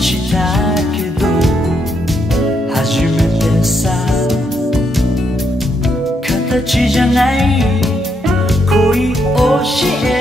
したけど初めてさ形じゃない恋教え